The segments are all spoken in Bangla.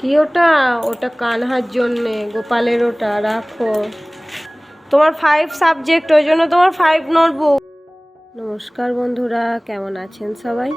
কি ওটা? ওটা কানহার জন্যে, গোপালের ওটা, রাখো। তোমার ফাইভ সাবজেক্ট ওই জন্য তোমার ফাইভ নোটবুক নমস্কার বন্ধুরা, কেমন আছেন সবাই?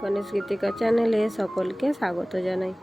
গণেশ গীতিকা চ্যানেলে সকলকে স্বাগত জানাই।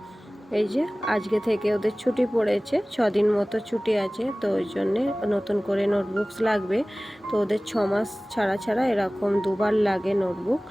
এই যে, আজকে থেকে ওদের ছুটি পড়েছে, ছদিন মতো ছুটি আছে, তো ওই জন্যে নতুন করে নোটবুকস লাগবে। তো ওদের ছ মাস ছাড়া ছাড়া এরকম দুবার লাগে নোটবুক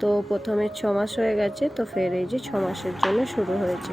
তো প্রথমে ছ মাস হয়ে গেছে, তো ফের এই যে ছ মাসের জন্য শুরু হয়েছে।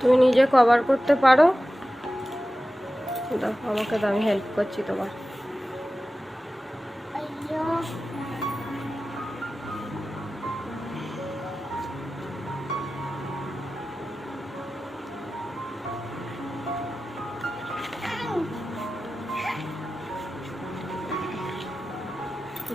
তুমি নিজে কভার করতে পারো। দেখো, আমাকে তো আমি হেল্প করছি তোমার।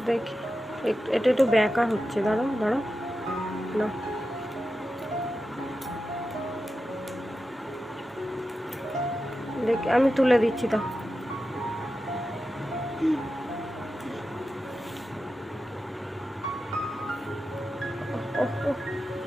দেখি। এটা একটু ব্যাকা হচ্ছে দাঁড়াও দাঁড়াও না। দেখ, আমি তুলে দিচ্ছি তো।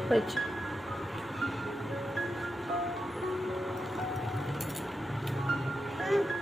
হয়েছে।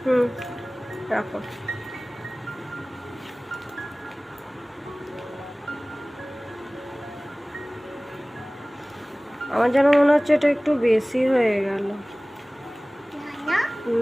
হুম, রাখো। আমার যেন মনে হচ্ছে এটা একটু বেশি হয়ে গেল।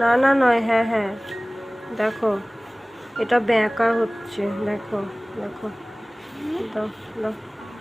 না না নয় হ্যাঁ হ্যাঁ। দেখো, এটা ব্যাঁকা হচ্ছে, দেখো দেখো। দাও দাও,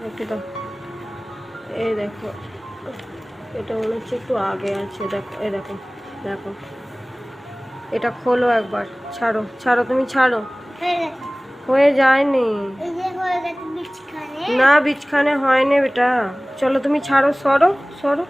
একটু দাও। এই দেখো, এটা মনে হচ্ছে একটু আগে আছে, দেখো, এই দেখো দেখো। এটা খোলো একবার, ছাড়ো ছাড়ো, তুমি ছাড়ো। হয়ে যায়নি। বিছখানে না বীজখানে হয়নি বেটা। চলো তুমি ছাড়ো সরো সরো।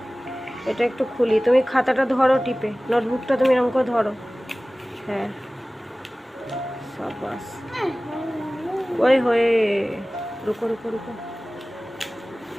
এটা একটু খুলি। তুমি খাতাটা ধরো টিপে। নোটবুকটা তুমি এরকম করে ধরো। হ্যাঁ। সাবাস। ওই হয়ে। রুকো রুকো রুকো।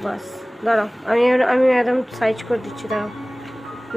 বাস দাঁড়াও। আমি আমি একদম সাইজ করে দিচ্ছি দাঁড়াও।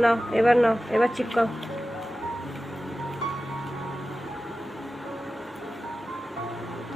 নাও এবার নাও। এবার চিপকাও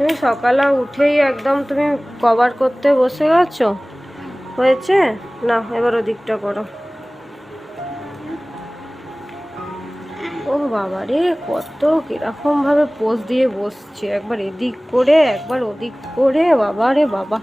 তুমি সকালে উঠেই একদম তুমি কভার করতে বসে গেছো হয়েছে? না এবার ওদিকটা করো। ও বাবা রে কত কীরকম ভাবে পোজ দিয়ে বসছে। একবার এদিক করে একবার ওদিক করে বাবা রে বাবা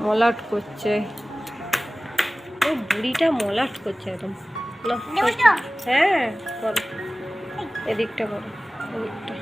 মলাট করছে। ও বুড়িটা মলাট করছে একদম। হ্যাঁ করো। এদিকটা করো এদিকটা।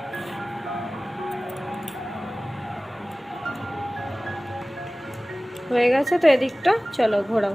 হয়ে গেছে তো এদিকটা চলো ঘোরাও।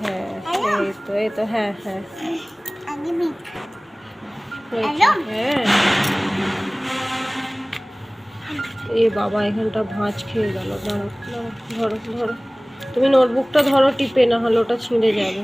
হ্যাঁ এই তো এই তো হ্যাঁ হ্যাঁ? হ্যাঁ। এ বাবা এখানটা ভাঁজ খেয়ে গেল। দাঁড়ো ধরো ধরো। তুমি নোটবুকটা ধরো টিপে না হলে ওটা ছিঁড়ে যাবে।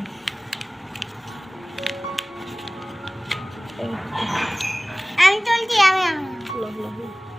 আমি চলছি আমি।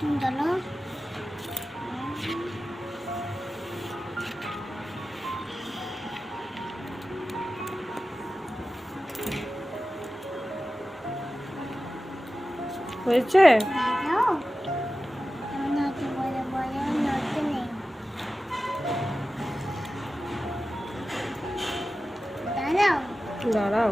তুমি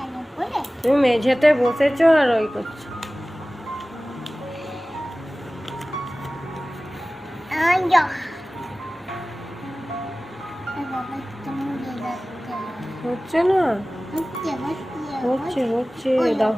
আগে করে তুমি মেঝেতে বসেছো আর ওই করছ। হচ্ছে না? হচ্ছে হচ্ছে দাও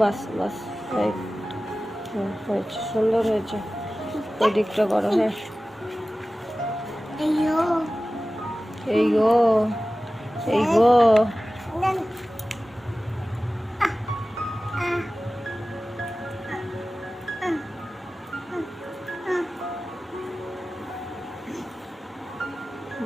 বাস বাস হয়েছে সুন্দর হয়েছে। ওই দিকটা করো হ্যাঁ। এই গো এই গো দেন আহ আহ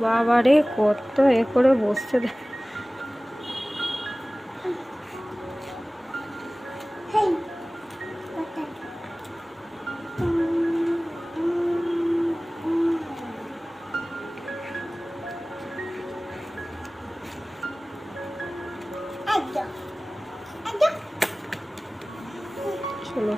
বাবা রে কত এ করে বসতে দেয়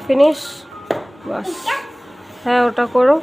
ফিনিশ বাস। হ্যাঁ ওটা করো।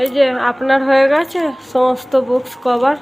এই যে আপনার হয়ে গেছে? সমস্ত বুকস কভার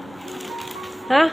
হ্যাঁ?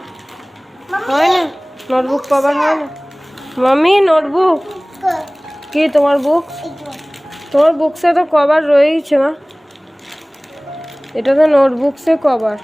হয় না? নোটবুক কভার হয় না? মামি নোটবুক কি তোমার যে তোমার বুকসে তো কভার রয়েইছে মা এটা তো নোটবুকসে কভার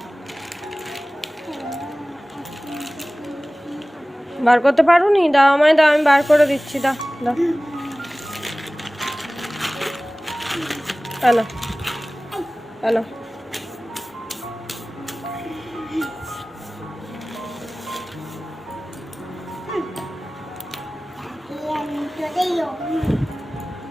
বার করতে পারো নি দাও আমায় দাও আমি বার করে দিচ্ছি দাও দাও। এলো এলো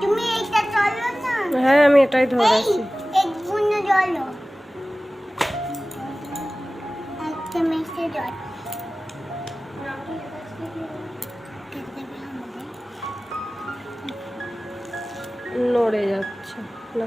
তুমি এটা চলো না হ্যাঁ আমি এটাই একটা মেসে জল। নড়ে যাচ্ছে। না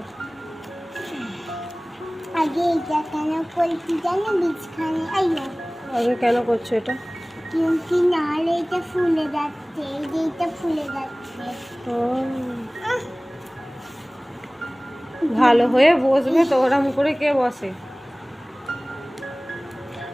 আগে এটা কেন করছি জানো বীজখানে? আইয়ো। আগে কেন করছ এটা? কিন্তু নাহলে এটা ফুলে যাচ্ছে এই যে এটা ফুলে যাচ্ছে। ও, ভালো হয়ে বসবে তো ওরম করে কে বসে?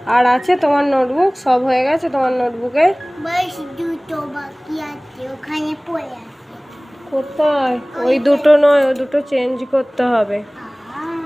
আর আছে তোমার নোটবুক? সব হয়ে গেছে তোমার নোটবুকে? বাস দুটো বাকি আছে ওখানে পড়ে আছে। কোথায় ওই দুটো নয় ওই দুটো চেঞ্জ করতে হবে।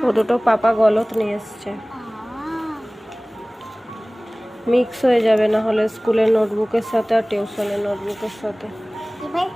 ও দুটো পাপা গলত নিয়ে এসছে। মিক্স হয়ে যাবে, না হলে স্কুলের নোটবুকের সাথে আর টিউশনের নোটবুকের সাথে। এবার।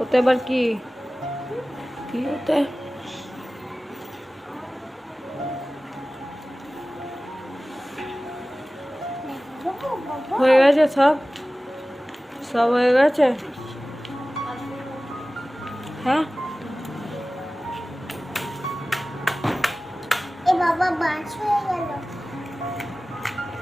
ওতে আবার কি? কি ওতে? হয়ে গেছে সব? সব হয়ে গেছে? হ্যাঁ?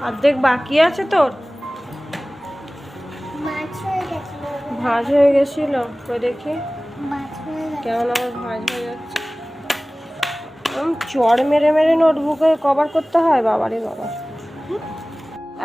অর্ধেক বাকি আছে তোর? ভাঁজ হয়ে গেছিল ওই দেখি। কেমন আবার ভাঁজ হয়ে যাচ্ছে? চড় মেরে মেরে নোটবুকে কভার করতে হয়? বাবারে বাবা।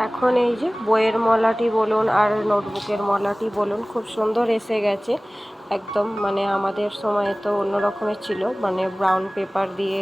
এখন এই যে বইয়ের মলাটি বলুন আর নোটবুকের মলাটি বলুন, খুব সুন্দর এসে গেছে। একদম মানে আমাদের সময় তো অন্য রকমের ছিল মানে ব্রাউন পেপার দিয়ে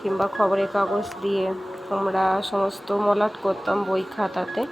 কিংবা খবরের কাগজ দিয়ে আমরা সমস্ত মলাট করতাম বই খাতাতে।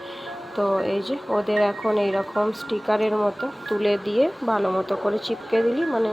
তো এই যে ওদের এখন এই রকম স্টিকারের মতো তুলে দিয়ে ভালো মতো করে চিপকে দিলি মানে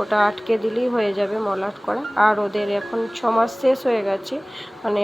ওটা আটকে দিলেই হয়ে যাবে মলাট করা। আর ওদের এখন ছ মাস শেষ হয়ে গেছে মানে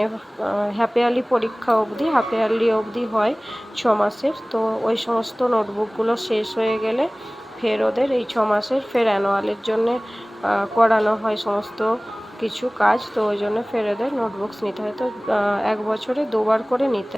হ্যাপিয়ারলি পরীক্ষা অবধি হ্যাপিয়ারলি অবধি হয় ছ মাসের। তো ওই সমস্ত নোটবুকগুলো শেষ হয়ে গেলে ফের ওদের এই ছ মাসের ফের অ্যানুয়ালের জন্যে করানো হয় সমস্ত কিছু কাজ। তো ওই জন্য ফের ওদের নোটবুকস নিতে হয়। তো এক বছরে দুবার করে নিতে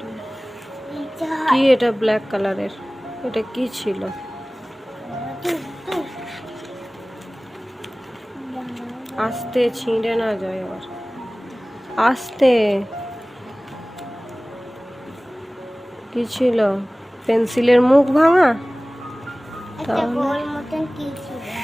কি এটা ব্ল্যাক কালারের এটা কি ছিল? আস্তে ছিঁড়ে না যায় আবার। আস্তে। কি ছিল? পেন্সিলের মুখ ভাঙা?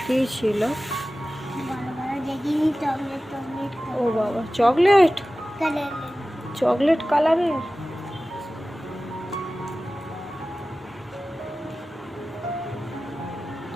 কি ছিল? ও বাবা চকলেট? চকলেট কালারের?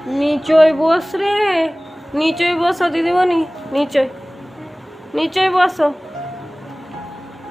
নিচয় বস রে। নিচয় বসো, দিদিমণি। নিচয়। নিচয় বসো।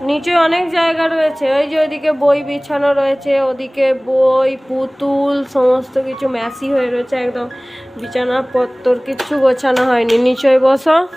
নিচে অনেক জায়গা রয়েছে। ওই যে ওইদিকে বই বিছানো রয়েছে, ওদিকে বই, পুতুল, সমস্ত কিছু ম্যাসি হয়ে রয়েছে একদম। বিছানাপত্তর কিচ্ছু গোছানো হয়নি। নিচয় বসো।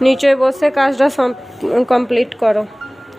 নিচয় বসে কাজটা কমপ্লিট করো।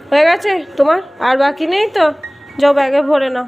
হয়ে গেছে তোমার? আর বাকি নেই তো? যাও ব্যাগে ভরে নাও।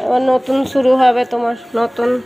এবার নতুন শুরু হবে তোমার। নতুন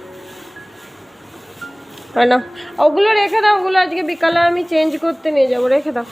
হয় না ওগুলো রেখে দাও, ওগুলো আজকে বিকালে আমি চেঞ্জ করতে নিয়ে যাব, রেখে দাও।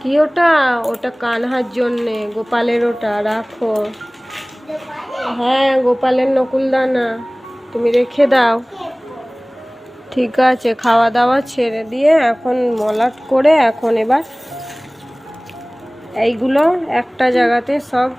কি ওটা? ওটা কানহার জন্যে, গোপালের ওটা, রাখো। হ্যাঁ গোপালের নকুলদানা, তুমি রেখে দাও। ঠিক আছে খাওয়া দাওয়া ছেড়ে দিয়ে এখন মলাট করে এখন এবার এইগুলো একটা জায়গাতে সব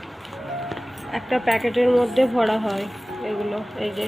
একটা প্যাকেটের মধ্যে ভরা হয় এগুলো, এই যে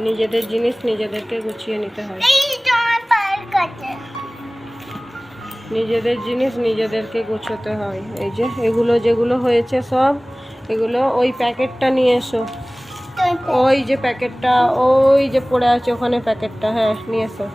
নিজেদের জিনিস নিজেদেরকে গুছিয়ে নিতে হয়। নিজেদের জিনিস নিজেদেরকে গুছোতে হয়। এই যে এগুলো যেগুলো হয়েছে সব, এগুলো ওই প্যাকেটটা নিয়ে এসো। ওই যে প্যাকেটটা, ওই যে পড়ে আছে ওখানে প্যাকেটটা হ্যাঁ নিয়ে এসো।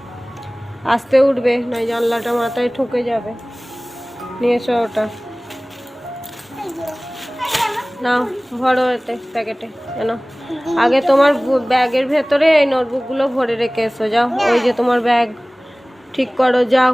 আসতে উঠবে, নয় জানলাটা মাথায় ঠুকে যাবে। নিয়ে এসো ওটা। নাও ভরো এতে, প্যাকেটে, কেন? আগে তোমার ব্যাগের ভেতরে এই নোটবুকগুলো ভরে রেখে এসো, যাও। ওই যে তোমার ব্যাগ, ঠিক করো, যাও।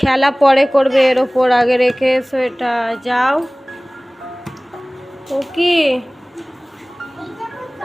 খেলা পরে করবে এর ওপর, আগে রেখে এসো এটা, যাও। ও কি?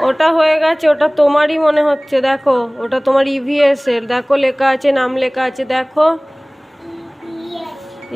ওটা হয়ে গেছে, ওটা তোমারই মনে হচ্ছে, দেখো। ওটা তোমার ইভিএস এর, দেখো, লেখা আছে, নাম লেখা আছে, দেখো।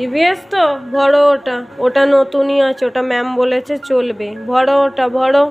ইভিএস তো? ভরো ওটা। ওটা নতুনই আছে ওটা ম্যাম বলেছে চলবে। ভরো ওটা ভরো।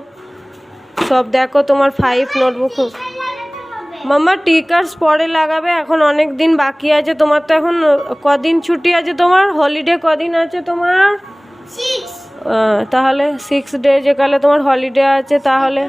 সব দেখো তোমার ফাইভ নোটবুক মাম্মা টিকার্স পরে লাগাবে এখন অনেক দিন বাকি আছে। তোমার তো এখন কদিন ছুটি আছে তোমার? হলিডে কদিন আছে তোমার? তাহলে সিক্স ডে যেকালে তোমার হলিডে আছে তাহলে?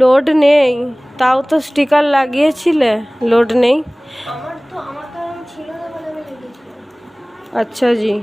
লোড নেই। তাও তো স্টিকার লাগিয়েছিলে লোড নেই। তো আমার তো এরকম ছিল না বলে আমি আচ্ছা জি।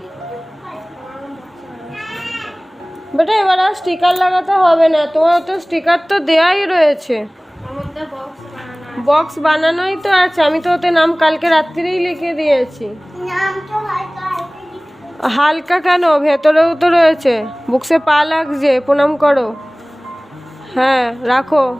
বেটা এবার আর স্টিকার লাগাতে হবে না। তোমার তো স্টিকার তো দেয়াই রয়েছে। বক্স বানানোই তো আছে। আমি তো ওতে নাম কালকে রাত্রিরেই লিখে দিয়েছি। হালকা কেন? ভেতরেও তো রয়েছে। বুকসে পা লাগছে। প্রণাম করো। হ্যাঁ রাখো।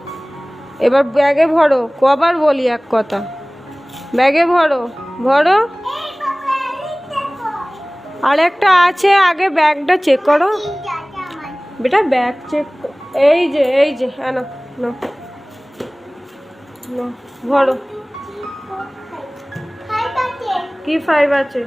এবার ব্যাগে ভরো। কবার বলি এক কথা। ব্যাগে ভরো ভরো। আর একটা আছে, আগে ব্যাগটা চেক করো। বেটা, ব্যাগ চেক এই যে এই যে হ্যাঁ না ভরো। কি ফাইভ আছে?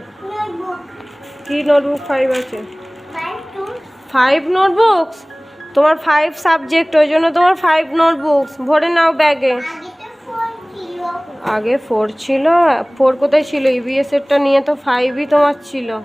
কি নোটবুক ফাইভ আছে? ফাইভ নোটবুকস তোমার ফাইভ সাবজেক্ট ওই জন্য তোমার ফাইভ নোটবুকস ভরে নাও ব্যাগে। আগে ফোর ছিল। ফোর কোথায় ছিল? ইভিএস এরটা নিয়ে তো ফাইভই তোমার ছিল।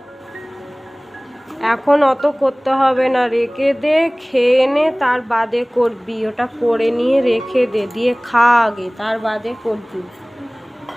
এখন অত করতে হবে না। রেখে দে, খেয়ে নে, তার বাদে করবি। ওটা করে নিয়ে রেখে দে। দিয়ে খা আগে, তার বাদে করবি।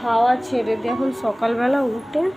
খাওয়া ছেড়ে দে। এখন সকালবেলা উঠে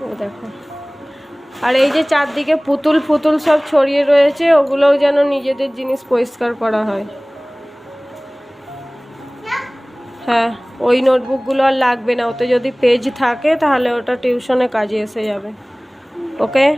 ও দেখো। আর এই যে চারদিকে পুতুল ফুতুল সব ছড়িয়ে রয়েছে, ওগুলোও যেন নিজেদের জিনিস পরিষ্কার করা হয়। হ্যাঁ ওই নোটবুকগুলো আর লাগবে না। ওতে যদি পেজ থাকে, তাহলে ওটা টিউশনে কাজে এসে যাবে। ওকে?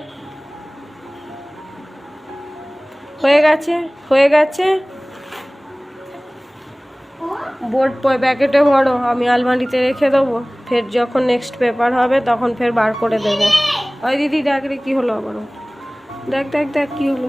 হয়ে গেছে? হয়ে গেছে? বোর্ড প্যাকেটে ভরো। আমি আলমারিতে রেখে দেবো। ফের যখন নেক্সট পেপার হবে, তখন ফের বার করে দেবো। ওই দিদি, দেখ রে কী হলো আবার দেখ দেখ দেখ কী হলো।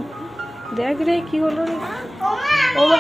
দেখ রে কী হলো রে। ওমা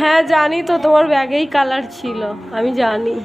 হ্যাঁ জানি তো, তোমার ব্যাগেই কালার ছিল, আমি জানি।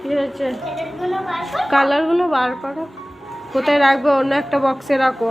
কি হয়েছে কালারগুলো বার করো। কোথায় রাখবে? অন্য একটা বক্সে রাখো।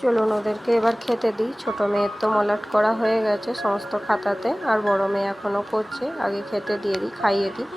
চলুন, ওদেরকে এবার খেতে দিই। ছোট মেয়ের তো মলাট করা হয়ে গেছে সমস্ত খাতাতে, আর বড় মেয়ে এখনও করছে। আগে খেতে দিয়ে দিই, খাইয়ে দিই।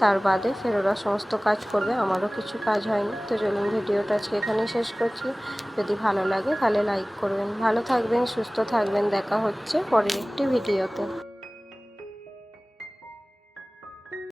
তার বাদে ফের ওরা সমস্ত কাজ করবে, আমারও কিছু কাজ হয়নি। তো চলুন ভিডিওটা আজকে এখানেই শেষ করছি। যদি ভালো লাগে তাহলে লাইক করবেন। ভালো থাকবেন, সুস্থ থাকবেন। দেখা হচ্ছে পরের একটি ভিডিওতে।